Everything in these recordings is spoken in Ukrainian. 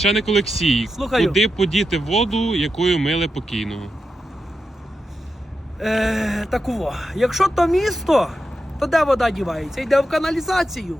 Священик Олексій, Слухаю. куди подіти воду, якою мили покійного? Е, такого. Якщо то місто, то де вода дівається? Йде в каналізацію.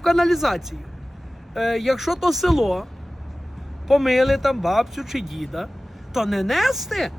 В каналізацію. Е, якщо то село, помили там бабцю чи діда, то не нести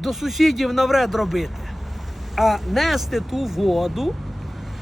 до сусідів навред робити, а нести ту воду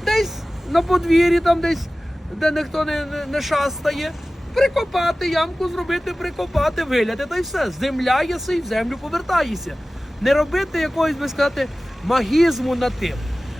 десь на подвір'ї, там десь, де ніхто не, не, не шастає, прикопати, ямку зробити, прикопати, виляти, та й все. Земля єси і в землю повертаєшся. Не робити якогось, би сказати, магізму над тим.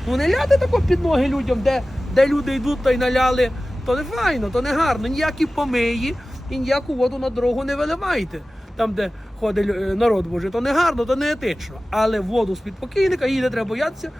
Ну не ляти тако під ноги людям, де, де люди йдуть та й наляли, то не файно, то не гарно. Ніякі помиї і ніяку воду на дорогу не виливайте. Там, де ходить е, народ Божий, то не гарно, то не етично. Але воду з-під покійника її не треба боятися.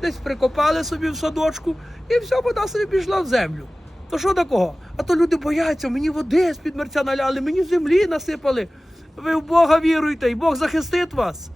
Десь прикопали собі в садочку, і вся вода собі пішла в землю. То що такого? А то люди бояться, мені води з-під мерця наляли, мені землі насипали. Ви в Бога віруйте, і Бог захистить вас.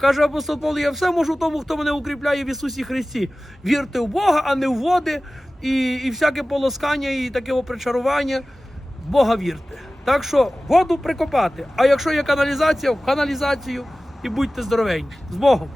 Каже апостол Павло, я все можу тому, хто мене укріпляє в Ісусі Христі. Вірте в Бога, а не в води, і, і всяке полоскання, і таке опричарування. В Бога вірте. Так що воду прикопати. А якщо є каналізація, в каналізацію і будьте здоровенькі. З Богом!